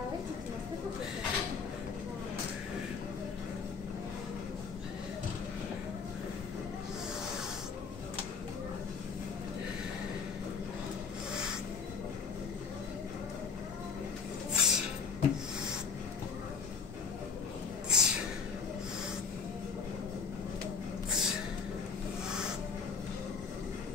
Alex.